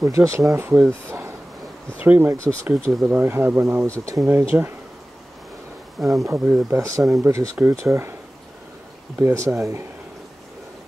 We're just left with the three makes of scooter that I had when I was a teenager. And probably the best selling British scooter, the BSA.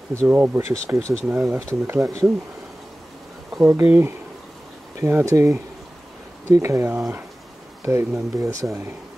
These are all British scooters now left in the collection. Corgi, Piatti, DKR, Dayton and BSA.